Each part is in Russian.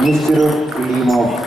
Нестеров Климов.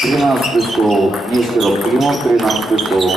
13 стол. Нестеров Климов, 13 стол.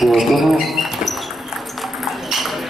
Платонов,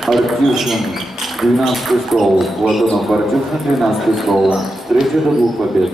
Артюшин, 12 стол. Платонов, Артюшин, 12 стол. Встреча до двух побед.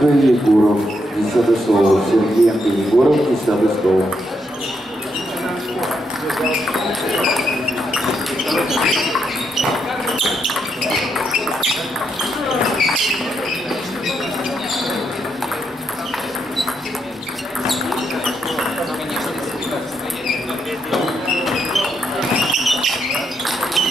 Сергеенко Егоров, 10 стол. Сергеенко Егоров, 10 стол.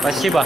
Спасибо.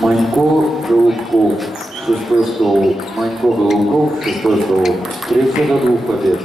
Манько Голубков, 6 стол. Манько Голубков, 6 стол. Встреча до двух побед.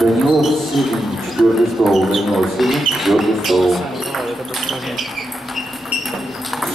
Данилов Сидин, четвертый стол. Данилов Сидин, четвертый стол.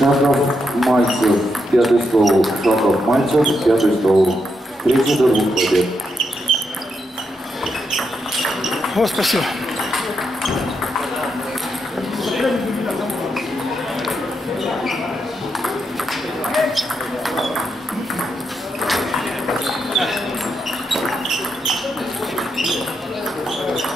Шаков Мальцев, пятый стол. Шаков Мальцев, пятый стол. Третий до двух побед. О, спасибо.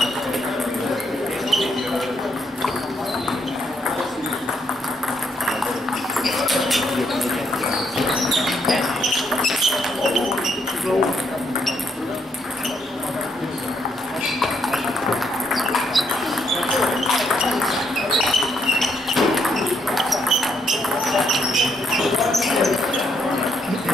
Thank you.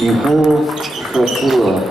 Михайлов Шатула,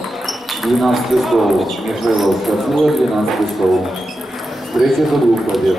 12 стол. Михайлов Шатула, 12 стол. Третий до двух побед.